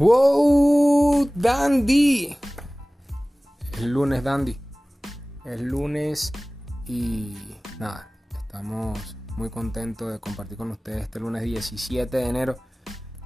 ¡Wow! ¡Dandy! Es lunes, Dandy. Es lunes y nada, estamos muy contentos de compartir con ustedes este lunes 17 de enero.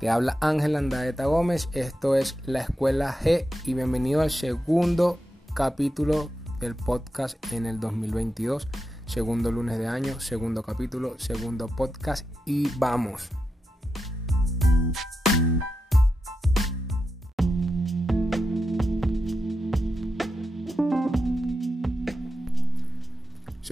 Te habla Ángel Andaeta Gómez, esto es La Escuela G y bienvenido al segundo capítulo del podcast en el 2022. Segundo lunes de año, segundo capítulo, segundo podcast y vamos.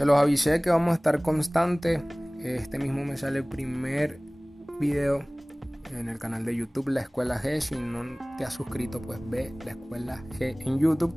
Se los avisé que vamos a estar constante. Este mismo me sale el primer video en el canal de YouTube La Escuela G. Si no te has suscrito, pues ve La Escuela G en YouTube.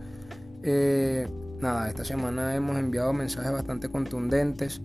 Eh, nada, esta semana hemos enviado mensajes bastante contundentes.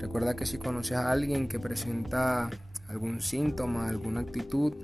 Recuerda que si conoces a alguien que presenta algún síntoma, alguna actitud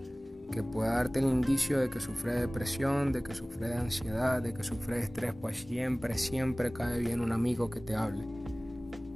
que pueda darte el indicio de que sufre de depresión, de que sufre de ansiedad, de que sufre de estrés, pues siempre, siempre cae bien un amigo que te hable.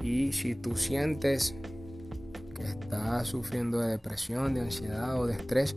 Y si tú sientes que estás sufriendo de depresión, de ansiedad o de estrés,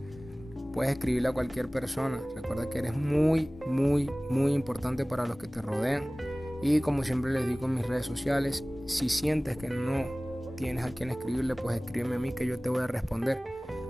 puedes escribirle a cualquier persona. Recuerda que eres muy, muy, muy importante para los que te rodean. Y como siempre les digo en mis redes sociales, si sientes que no tienes a quien escribirle, pues escríbeme a mí que yo te voy a responder.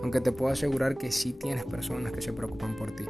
Aunque te puedo asegurar que sí tienes personas que se preocupan por ti.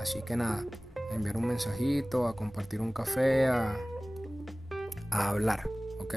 Así que nada, enviar un mensajito, a compartir un café, a, a hablar, ¿ok?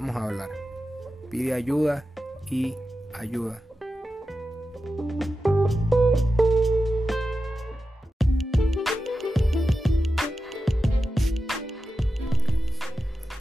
Vamos a hablar. Pide ayuda y ayuda.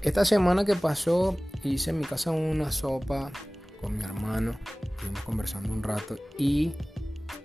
Esta semana que pasó hice en mi casa una sopa con mi hermano. Estuvimos conversando un rato y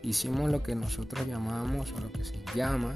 hicimos lo que nosotros llamamos o lo que se llama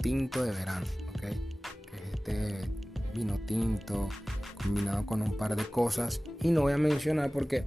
tinto de verano, ¿ok? Que es este vino tinto combinado con un par de cosas y no voy a mencionar porque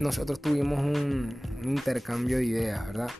nosotros tuvimos un, intercambio de ideas, ¿verdad?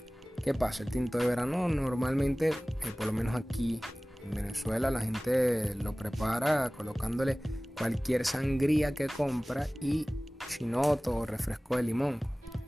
¿Qué pasa? El tinto de verano normalmente, eh, por lo menos aquí en Venezuela, la gente lo prepara colocándole cualquier sangría que compra y chinoto o refresco de limón,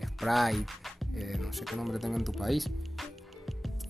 Sprite, eh, no sé qué nombre tenga en tu país.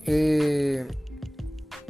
Eh,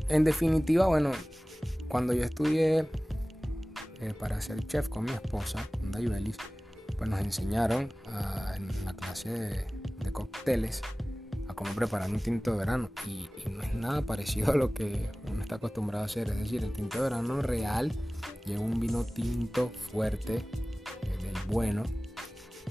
en definitiva, bueno, cuando yo estudié eh, para ser chef con mi esposa, con pues nos enseñaron en la clase de, cócteles a cómo preparar un tinto de verano. Y, no es nada parecido a lo que uno está acostumbrado a hacer. Es decir, el tinto de verano real lleva un vino tinto fuerte, eh, del bueno.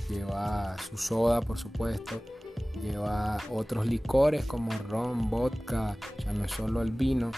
Lleva su soda, por supuesto. Lleva otros licores como ron, vodka. Sea, no es solo el vino.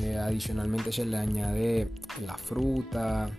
Eh, adicionalmente se le añade la fruta,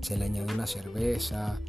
se le añade una cerveza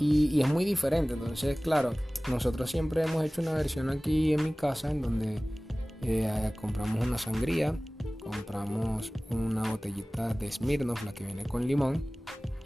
y, es muy diferente. Entonces, claro, nosotros siempre hemos hecho una versión aquí en mi casa en donde eh, compramos una sangría, compramos una botellita de Smirnoff, la que viene con limón,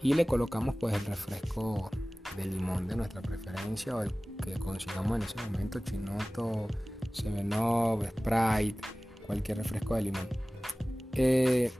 y le colocamos pues el refresco de limón de nuestra preferencia o el que consigamos en ese momento, chinoto, Seven Up, Sprite cualquier refresco de limón. Eh,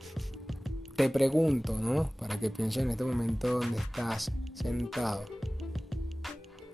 te pregunto, ¿no? Para que pienses en este momento donde estás sentado.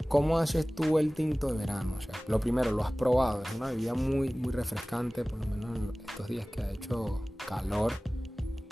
¿Cómo haces tú el tinto de verano? O sea, lo primero, lo has probado. Es una bebida muy, muy refrescante, por lo menos en estos días que ha hecho calor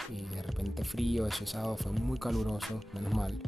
y de repente frío. Ese sábado fue muy caluroso, menos mal.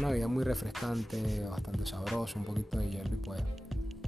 Una bebida muy refrescante, bastante sabrosa, un poquito de hielo y pues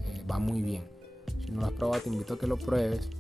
eh, va muy bien. Si no lo has probado, te invito a que lo pruebes.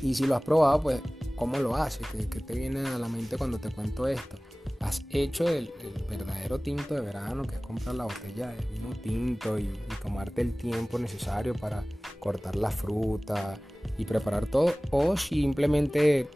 Y si lo has probado, pues, ¿cómo lo haces? ¿Qué, te viene a la mente cuando te cuento esto? Has hecho el, verdadero tinto de verano, que es comprar la botella de vino tinto y, tomarte el tiempo necesario para cortar la fruta y preparar todo. O simplemente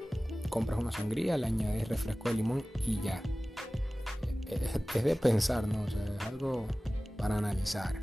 compras una sangría, le añades refresco de limón y ya. Es, de pensar, ¿no? O sea, es algo para analizar.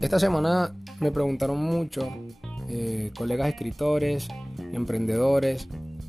Esta semana me preguntaron mucho eh, colegas escritores, emprendedores,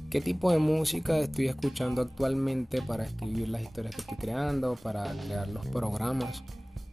qué tipo de música estoy escuchando actualmente para escribir las historias que estoy creando, para crear los programas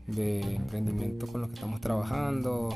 de emprendimiento con los que estamos trabajando,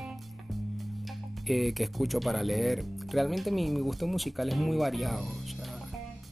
que escucho para leer. Realmente mi, gusto musical es muy variado.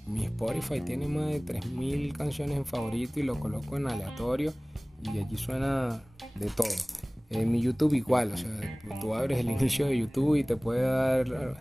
mi Spotify tiene más de 3.000 canciones en favorito y lo coloco en aleatorio y allí suena de todo. En mi YouTube igual, o sea, tú abres el inicio de YouTube y te puede dar,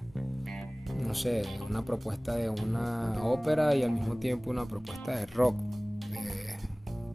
no sé, una propuesta de una ópera y al mismo tiempo una propuesta de rock. Eh,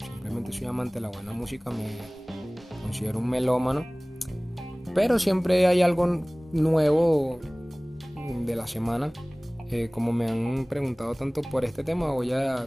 simplemente soy amante de la buena música, me considero un melómano, pero siempre hay algo nuevo de la semana. Eh, como me han preguntado tanto por este tema, voy a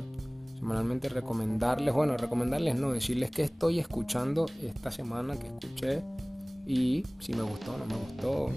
semanalmente recomendarles, bueno, recomendarles no, decirles que estoy escuchando esta semana que escuché y si me gustó o no me gustó,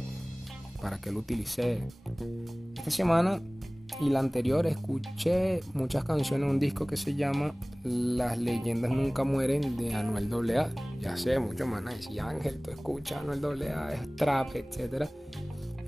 para qué lo utilicé. Esta semana y la anterior escuché muchas canciones, un disco que se llama Las leyendas nunca mueren de Anuel AA. Ya sé, van a decir, Ángel, tú escuchas Anuel AA, es trap, etcétera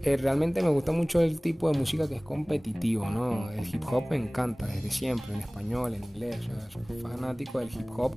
eh, realmente me gusta mucho el tipo de música que es competitivo, ¿no? El hip hop me encanta desde siempre, en español, en inglés, soy fanático del hip hop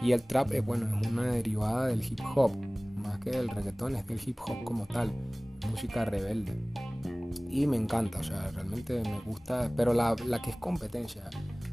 y el trap es bueno, es una derivada del hip hop, más que del reggaetón, es del hip hop como tal, música rebelde. Y me encanta, o sea, realmente me gusta, pero la, la que es competencia,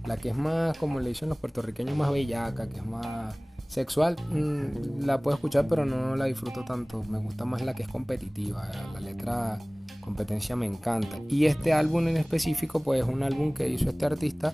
la que es más, como le dicen los puertorriqueños, más bellaca, que es más Sexual mm, la puedo escuchar pero no la disfruto tanto. Me gusta más la que es competitiva. La letra competencia me encanta. Y este álbum en específico pues es un álbum que hizo este artista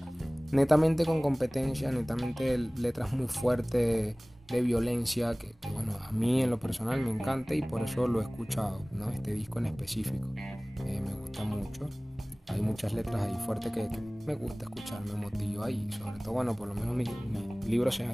netamente con competencia, netamente letras muy fuertes de violencia que, bueno a mí en lo personal me encanta y por eso lo he escuchado, ¿no? este disco en específico. Eh, me gusta mucho hay muchas letras ahí fuertes que, me gusta escuchar, me motiva y sobre todo, bueno, por lo menos mis, libros se,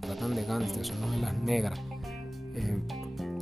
tratan de gangsters, son novelas negras. Eh,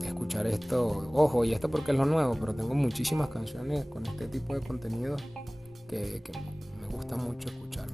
escuchar esto, ojo, y esto porque es lo nuevo, pero tengo muchísimas canciones con este tipo de contenido que, me gusta mucho escuchar,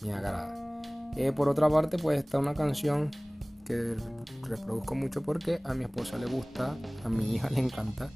me, agrada. Eh, por otra parte, pues está una canción que reproduzco mucho porque a mi esposa le gusta, a mi hija le encanta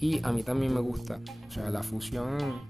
y a mí también me gusta. O sea, la fusión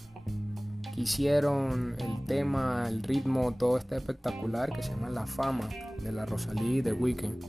que hicieron, el tema, el ritmo, todo está espectacular que se llama La Fama de la Rosalí de Weekend.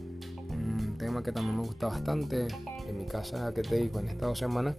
Un tema que también me gusta bastante. En mi casa, que te digo, en estas dos semanas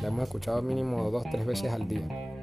la hemos escuchado mínimo dos, tres veces al día.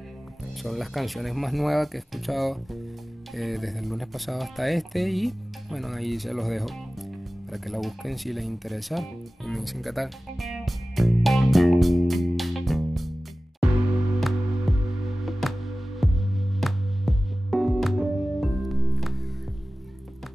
Son las canciones más nuevas que he escuchado eh, desde el lunes pasado hasta este y bueno, ahí se los dejo para que la busquen si les interesa y me dicen qué tal.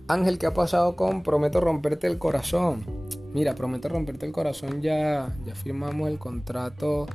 Ángel, ¿qué ha pasado con Prometo romperte el corazón? Mira, Prometo romperte el corazón ya, ya firmamos el contrato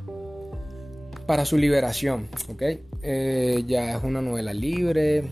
para su liberación, ¿ok? Eh, ya es una novela libre.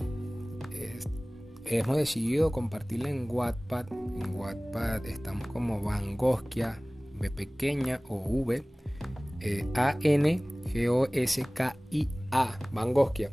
hemos decidido compartirla en Wattpad. En Wattpad estamos como Van Goskia, B pequeña o V. Eh, A-N-G-O-S-K-I-A, Van Goskia.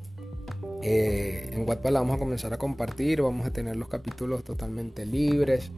Eh, en Wattpad la vamos a comenzar a compartir, vamos a tener los capítulos totalmente libres,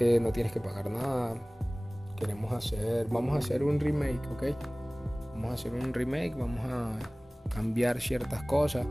no tienes que pagar nada. Queremos hacer, vamos a hacer un remake, ¿ok? Vamos a hacer un remake, vamos a cambiar ciertas cosas.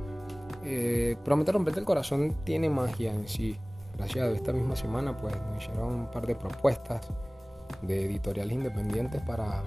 Eh, Prometer romperte el corazón tiene magia en sí. Gracias esta misma semana pues nos hicieron un par de propuestas de editoriales independientes para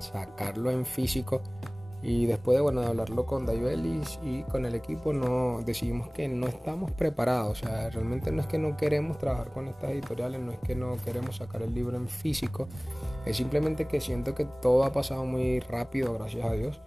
sacarlo en físico y después de, bueno, de hablarlo con Daibelis y con el equipo, no, decidimos que no estamos preparados. O sea, realmente no es que no queremos trabajar con estas editoriales, no es que no queremos sacar el libro en físico. Es simplemente que siento que todo ha pasado muy rápido, gracias a Dios.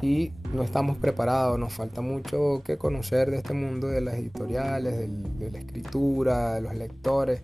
Y no estamos preparados, nos falta mucho que conocer de este mundo de las editoriales, de la escritura, de los lectores.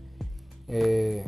Eh,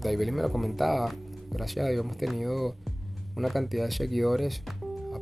Daibelis me lo comentaba, gracias a Dios hemos tenido una cantidad de seguidores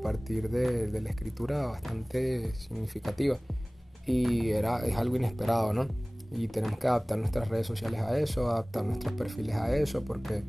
partir de, la escritura bastante significativa y era, es algo inesperado, ¿no? Y tenemos que adaptar nuestras redes sociales a eso, adaptar nuestros perfiles a eso, porque,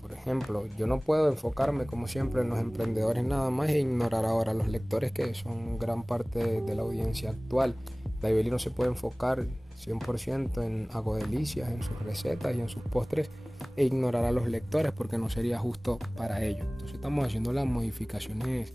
por ejemplo, yo no puedo enfocarme como siempre en los emprendedores nada más e ignorar ahora a los lectores que son gran parte de la audiencia actual. Daibeli no se puede enfocar 100% en hago delicias, en sus recetas y en sus postres e ignorar a los lectores porque no sería justo para ellos. Entonces estamos haciendo las modificaciones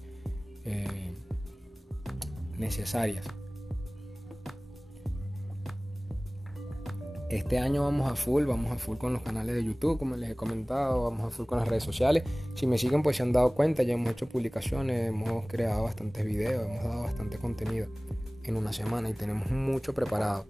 eh, necesarias. Este año vamos a full, vamos a full con los canales de YouTube, como les he comentado, vamos a full con las redes sociales. Si me siguen, pues se han dado cuenta, ya hemos hecho publicaciones, hemos creado bastantes videos, hemos dado bastante contenido en una semana y tenemos mucho preparado.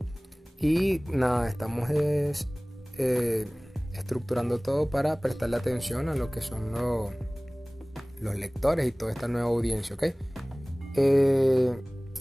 Y nada, estamos eh, estructurando todo para prestarle atención a lo que son los, lectores y toda esta nueva audiencia, ¿ok? Eh,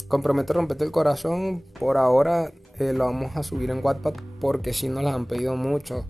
comprometo romperte el corazón, por ahora eh, lo vamos a subir en Wattpad porque si nos las han pedido mucho.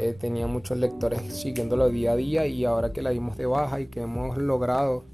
Eh, tenía muchos lectores siguiéndolo día a día y ahora que la dimos de baja y que hemos logrado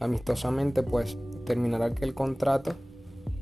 amistosamente pues terminar aquel contrato,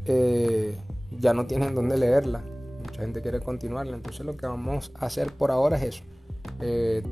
eh, ya no tienen dónde leerla. Mucha gente quiere continuarla, entonces lo que vamos a hacer por ahora es eso.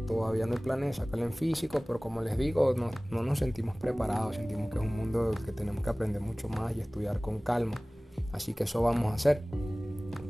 todavía no hay planes de sacarla en físico, pero como les digo, no, no nos sentimos preparados, sentimos que es un mundo que tenemos que aprender mucho más y estudiar con calma. Así que eso vamos a hacer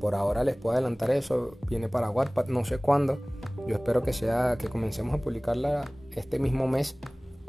por ahora les puedo adelantar eso. Viene para Wattpad, no sé cuándo. Yo espero que sea que comencemos a publicarla este mismo mes.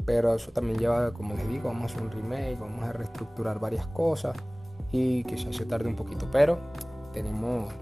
Pero eso también lleva, como les digo, vamos a hacer un remake, vamos a reestructurar varias cosas y quizás se tarde un poquito. Pero tenemos,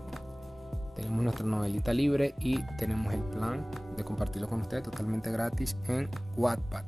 tenemos nuestra novelita libre y tenemos el plan de compartirlo con ustedes totalmente gratis en Wattpad.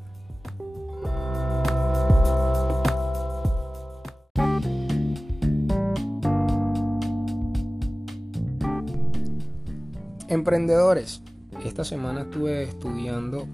Emprendedores, esta semana estuve estudiando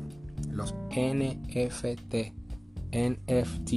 los NFT. NFT.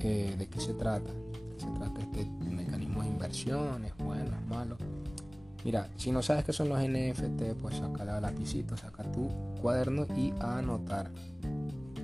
Eh, ¿De qué se trata? Se trata este mecanismo de inversión, es bueno, es malo. Mira, si no sabes qué son los NFT, pues saca la lapicito, saca tu cuaderno y anotar.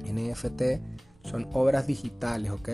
NFT son obras digitales, ¿ok?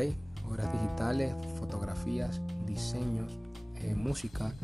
Obras digitales, fotografías, diseños, eh, música,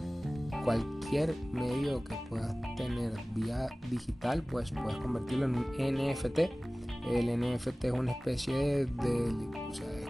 cualquier medio que puedas tener vía digital, pues puedes convertirlo en un NFT. El NFT es una especie de,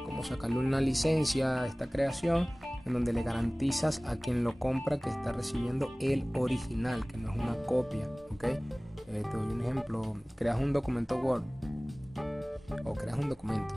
como sacarle una licencia a esta creación en donde le garantizas a quien lo compra que está recibiendo el original, que no es una copia, ¿ok? Eh, te doy un ejemplo, creas un documento Word o creas un documento.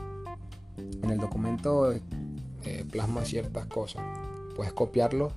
En el documento eh, plasma ciertas cosas. Puedes copiarlo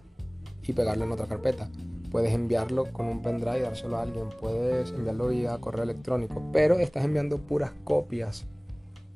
y pegarlo en otra carpeta. Puedes enviarlo con un pendrive y dárselo a alguien. Puedes enviarlo vía correo electrónico. Pero estás enviando puras copias.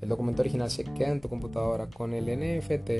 El documento original se queda en tu computadora. Con el NFT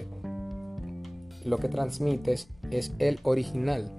lo que transmites es el original.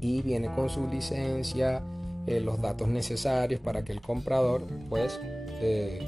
Y viene con su licencia, eh, los datos necesarios para que el comprador pues eh,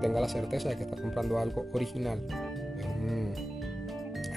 tenga la certeza de que está comprando algo original.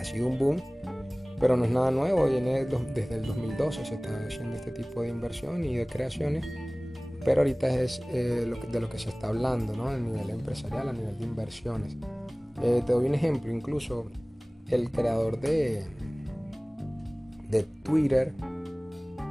Ha sido un boom pero no es nada nuevo, viene desde el 2012 se está haciendo este tipo de inversión y de creaciones, pero ahorita es eh, de lo que se está hablando ¿no? a nivel empresarial, a nivel de inversiones. Eh, te doy un ejemplo, incluso el creador de, de Twitter,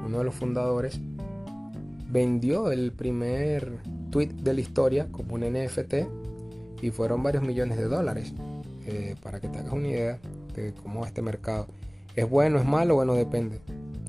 uno de los fundadores, vendió el primer tweet de la historia como un NFT y fueron varios millones de dólares. Eh, para que te hagas una idea de cómo va este mercado. ¿Es bueno, es malo? Bueno, depende.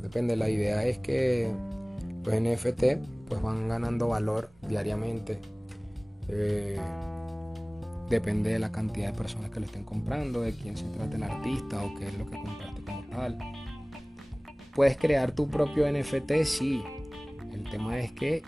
Depende. La idea es que los NFT pues van ganando valor diariamente. Eh, depende de la cantidad de personas que lo estén comprando, de quién se trata el artista o qué es lo que compraste como tal. Puedes crear tu propio NFT, sí. El tema es que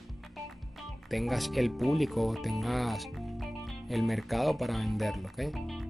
tengas el público, tengas el mercado para venderlo, ¿ok?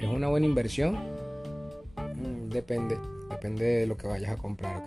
¿Es una buena inversión? Mm, depende, depende de lo que vayas a comprar,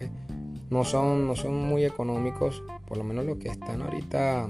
No son, no son muy económicos, por lo menos lo que están ahorita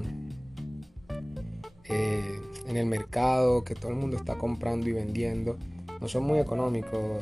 eh, en el mercado, que todo el mundo está comprando y vendiendo, no son muy económicos.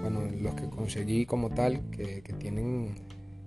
Bueno, los que conseguí como tal, que, que tienen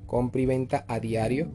compra y venta a diario,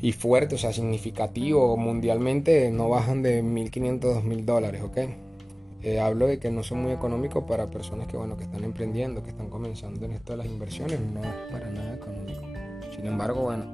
y fuerte, o sea, significativo mundialmente, no bajan de 1.500, 2.000 dólares, ¿ok? Eh, hablo de que no son muy económicos para personas que, bueno, que están emprendiendo, que están comenzando en esto de las inversiones, no es para nada económico. Sin embargo, bueno,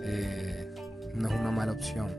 eh, no es una mala opción.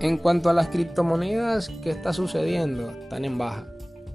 En cuanto a las criptomonedas, ¿qué está sucediendo? Están en baja.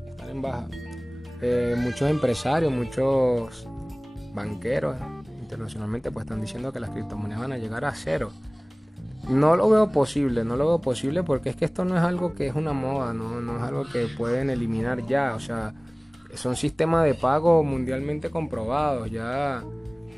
Están en baja. Eh, muchos empresarios, muchos banqueros internacionalmente pues están diciendo que las criptomonedas van a llegar a cero. No lo veo posible, no lo veo posible porque es que esto no es algo que es una moda, no, no es algo que pueden eliminar ya. O sea, son sistemas de pago mundialmente comprobados. Ya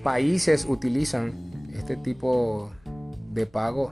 países utilizan este tipo de pago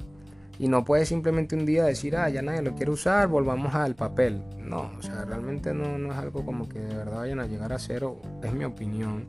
y no puedes simplemente un día decir, ah, ya nadie lo quiere usar, volvamos al papel. No, o sea, realmente no, no es algo como que de verdad vayan a llegar a cero, es mi opinión.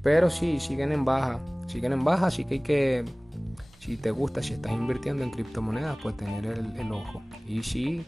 Pero sí, siguen en baja, siguen en baja, así que hay que, si te gusta, si estás invirtiendo en criptomonedas, pues tener el, ojo. Y si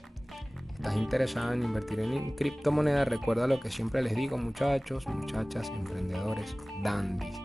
estás interesado en invertir en criptomonedas, recuerda lo que siempre les digo, muchachos, muchachas, emprendedores, dandies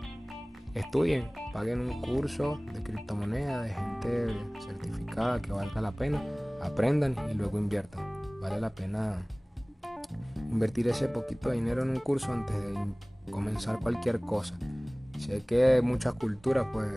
estudien, paguen un curso de criptomoneda de gente certificada que valga la pena, aprendan y luego inviertan. Vale la pena invertir ese poquito de dinero en un curso antes de comenzar cualquier cosa. Sé que muchas culturas pues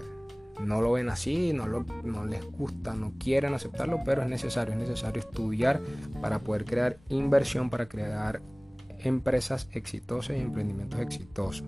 no lo ven así, no, no les gusta, no quieren aceptarlo, pero es necesario, es necesario estudiar para poder crear inversión, para crear empresas exitosas y emprendimientos exitosos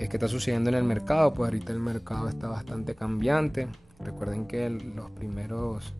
es que está sucediendo en el mercado, pues ahorita el mercado está bastante cambiante. Recuerden que los primeros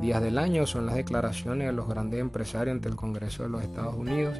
días del año son las declaraciones de los grandes empresarios ante el Congreso de los Estados Unidos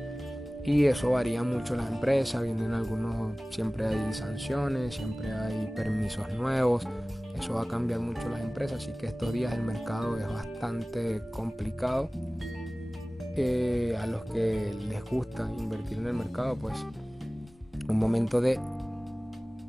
y eso varía mucho las empresas, vienen algunos, siempre hay sanciones, siempre hay permisos nuevos, eso va a cambiar mucho las empresas, así que estos días el mercado es bastante complicado. Eh, a los que les gusta invertir en el mercado, pues un momento de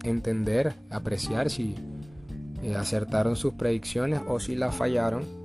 entender, apreciar si eh, acertaron sus predicciones o si las fallaron.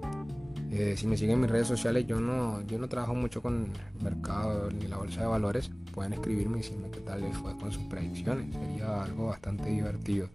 Eh, si me siguen en mis redes sociales, yo no, yo no trabajo mucho con el mercado ni la bolsa de valores. Pueden escribirme y decirme qué tal les fue con sus predicciones. Sería algo bastante divertido.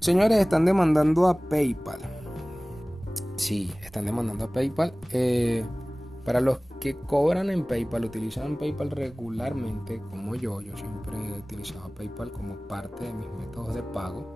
Señores, están demandando a PayPal. Sí, están demandando a PayPal. Eh, para los que cobran en PayPal, utilizan PayPal regularmente, como yo, yo siempre he utilizado PayPal como parte de mis métodos de pago.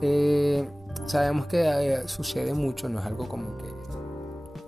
Eh, sabemos que eh, sucede mucho, no es algo como que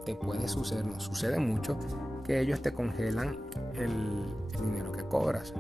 te puede suceder, no sucede mucho que ellos te congelan el, dinero que cobras,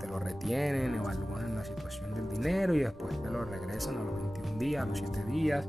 te lo retienen, evalúan la situación del dinero y después te lo regresan a los 21 días, a los 7 días,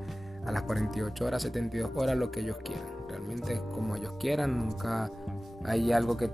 a las 48 horas, 72 horas, lo que ellos quieran. Como ellos quieran, nunca hay algo que,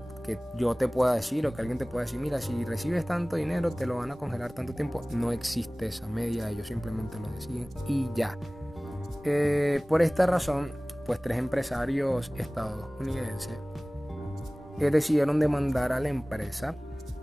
yo te pueda decir o que alguien te pueda decir, mira, si recibes tanto dinero te lo van a congelar tanto tiempo. No existe esa media, ellos simplemente lo deciden y ya. Eh, por esta razón, pues tres empresarios estadounidenses eh, decidieron demandar a la empresa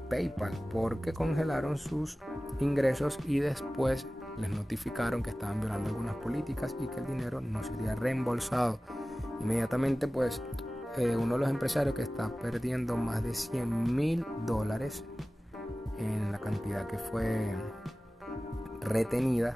PayPal porque congelaron sus ingresos y después les notificaron que estaban violando algunas políticas y que el dinero no sería reembolsado. Inmediatamente pues eh, uno de los empresarios que está perdiendo más de 100 mil dólares en la cantidad que fue retenida,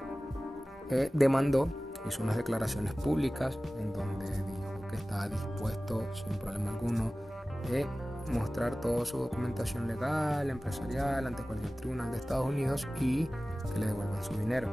eh, demandó, hizo unas declaraciones públicas en donde dijo que estaba dispuesto sin problema alguno de mostrar toda su documentación legal, empresarial, ante cualquier tribunal de Estados Unidos y que le devuelvan su dinero.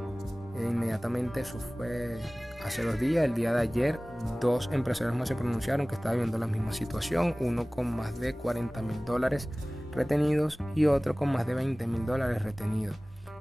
Inmediatamente, eso fue hace dos días, el día de ayer, dos empresarios más se pronunciaron que estaban viendo la misma situación, uno con más de 40 mil dólares retenidos y otro con más de 20 mil dólares retenidos.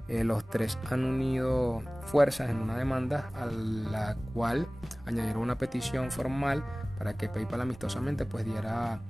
Eh, los tres han unido fuerzas en una demanda a la cual añadieron una petición formal para que PayPal amistosamente pues diera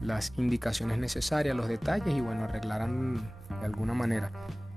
las indicaciones necesarias, los detalles y bueno, arreglaran de alguna manera.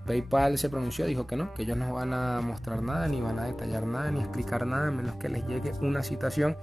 PayPal se pronunció, dijo que no, que ellos no van a mostrar nada, ni van a detallar nada, ni explicar nada, a menos que les llegue una citación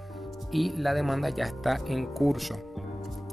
y la demanda ya está en curso.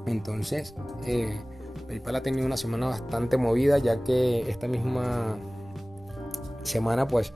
Entonces, eh, PayPal ha tenido una semana bastante movida, ya que esta misma semana pues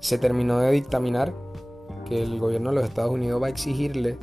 se terminó de dictaminar que el gobierno de los Estados Unidos va a exigirle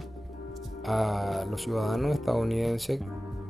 a los ciudadanos estadounidenses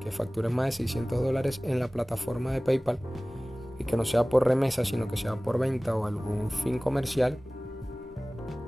que facturen más de 600 dólares en la plataforma de PayPal y que no sea por remesa, sino que sea por venta o algún fin comercial,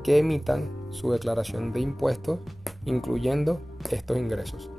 que emitan su declaración de impuestos, incluyendo estos ingresos.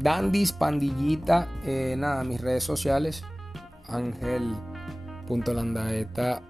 Dandis, Pandillita, eh, nada, mis redes sociales, Ángel.landaeta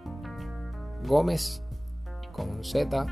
Gómez con Z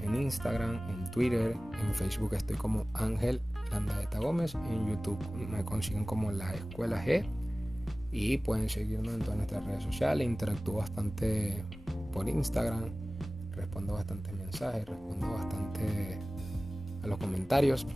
en Instagram, en Twitter, en Facebook estoy como Ángel Landaeta Gómez, en YouTube me consiguen como La Escuela G y pueden seguirnos en todas nuestras redes sociales, interactúo bastante por Instagram, respondo bastantes mensajes, respondo bastante a los comentarios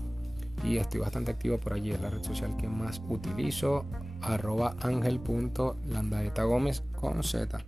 y estoy bastante activo por allí, es la red social que más utilizo, arroba ángel.landaeta Gómez con Z.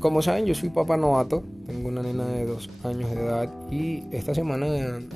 como saben, yo soy papá novato, tengo una nena de dos años de edad y esta semana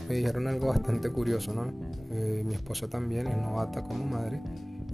me dijeron algo bastante curioso, ¿no? Eh, mi esposa también es novata como madre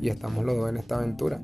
y estamos los dos en esta aventura.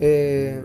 Eh,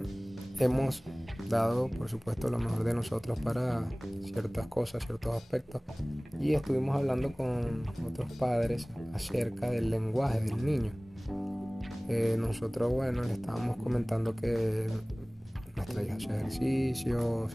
hemos dado, por supuesto, lo mejor de nosotros para ciertas cosas, ciertos aspectos y estuvimos hablando con otros padres acerca del lenguaje del niño. nosotros, bueno, le estábamos comentando que ejercicios,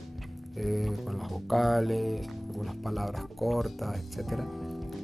eh, con las vocales, algunas palabras cortas, etc.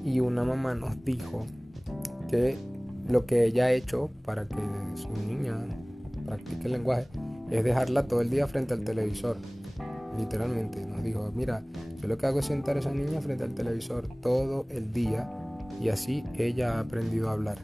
Y una mamá nos dijo que lo que ella ha hecho para que su niña practique el lenguaje es dejarla todo el día frente al televisor. Literalmente nos dijo, mira, yo lo que hago es sentar a esa niña frente al televisor todo el día y así ella ha aprendido a hablar.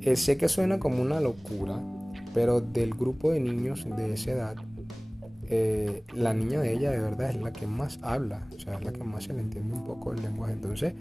Eh, sé que suena como una locura, pero del grupo de niños de esa edad, eh, la niña de ella de verdad es la que más habla, o sea, es la que más se le entiende un poco el lenguaje. Entonces,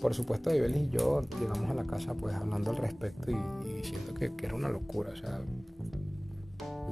por supuesto, Ibelis y yo llegamos a la casa pues hablando al respecto y, diciendo que, era una locura, o sea,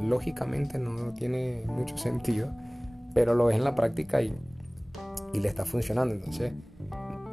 lógicamente no tiene mucho sentido, pero lo ves en la práctica y, y le está funcionando. Entonces,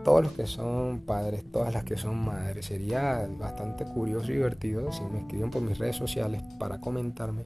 todos los que son padres, todas las que son madres. Sería bastante curioso y divertido si me escriben por mis redes sociales para comentarme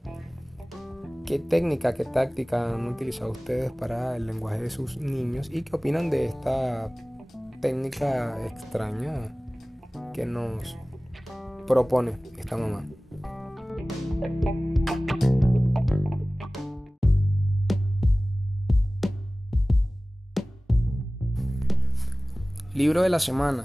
qué técnica, qué táctica han utilizado ustedes para el lenguaje de sus niños y qué opinan de esta técnica extraña que nos propone esta mamá. Libro de la semana.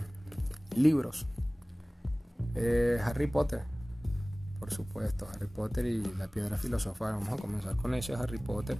Libros. Eh, Harry Potter. Por supuesto, Harry Potter y la piedra filosofal. Vamos a comenzar con ese Harry Potter.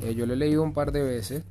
Eh, yo lo he leído un par de veces.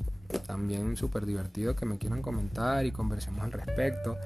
También súper divertido que me quieran comentar y conversemos al respecto.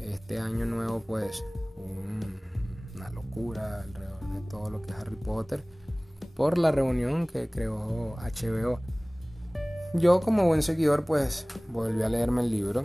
Este año nuevo pues una locura alrededor de todo lo que es Harry Potter. Por la reunión que creó HBO. Yo como buen seguidor pues volví a leerme el libro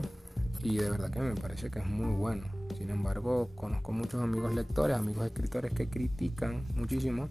y de verdad que me parece que es muy bueno. Sin embargo, conozco muchos amigos lectores, amigos escritores que critican muchísimo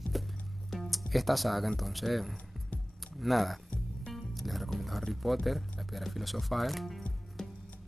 esta saga, entonces, nada, les recomiendo Harry Potter, La Piedra Filosofal,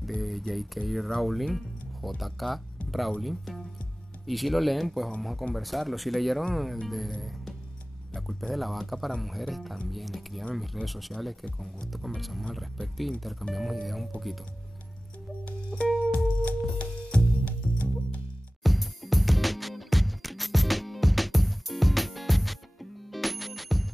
de J.K. Rowling, J.K. Rowling. Y si lo leen, pues vamos a conversarlo. Si leyeron el de La culpa es de la vaca para mujeres, también escríbanme en mis redes sociales que con gusto conversamos al respecto y intercambiamos ideas un poquito.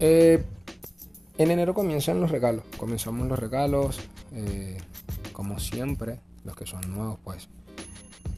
Eh, en enero comienzan los regalos, comenzamos los regalos, eh, como siempre, los que son nuevos pues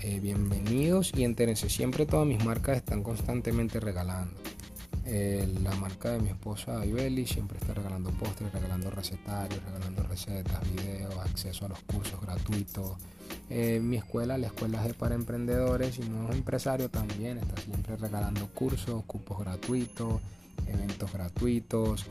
eh, bienvenidos y entérense, siempre todas mis marcas están constantemente regalando. La marca de mi esposa Ibeli siempre está regalando postres, regalando recetarios, regalando recetas, videos, acceso a los cursos gratuitos. mi escuela, la escuela es para emprendedores y nuevos empresarios también está siempre regalando cursos, cupos gratuitos, eventos gratuitos.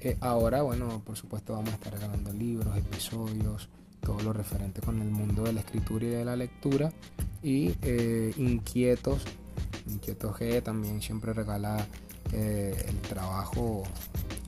Eh, ahora, bueno, por supuesto vamos a estar regalando libros, episodios, todo lo referente con el mundo de la escritura y de la lectura. Y eh, Inquietos, Inquietos G también siempre regala eh, el trabajo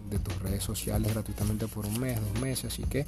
de tus redes sociales gratuitamente por un mes, dos meses. Así que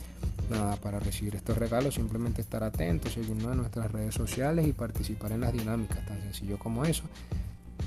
nada, para recibir estos regalos simplemente estar atentos, seguirnos en nuestras redes sociales y participar en las dinámicas, tan sencillo como eso.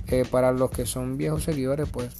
Eh, para los que son viejos seguidores, pues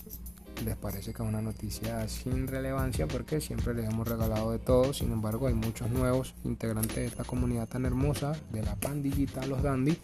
les parece que es una noticia sin relevancia porque siempre les hemos regalado de todo. Sin embargo, hay muchos nuevos integrantes de esta comunidad tan hermosa, de la pandillita, los dandy,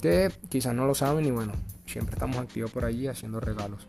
que quizás no lo saben y bueno, siempre estamos activos por allí haciendo regalos.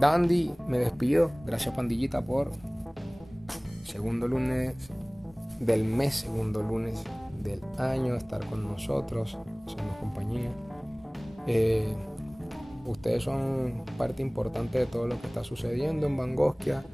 Dandy, me despido. Gracias pandillita por segundo lunes del mes, segundo lunes del año, estar con nosotros, hacernos compañía. Eh, ustedes son parte importante de todo lo que está sucediendo en Bangosquia,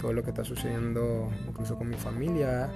todo lo que está sucediendo incluso con mi familia,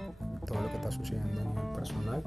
todo lo que está sucediendo en personal.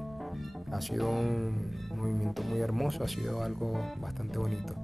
Ha sido un movimiento muy hermoso, ha sido algo bastante bonito.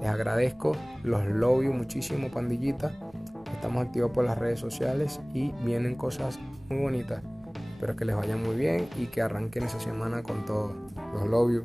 Les agradezco, los love muchísimo, pandillita. Estamos activos por las redes sociales y vienen cosas muy bonitas. Espero que les vaya muy bien y que arranquen esa semana con todo. Los love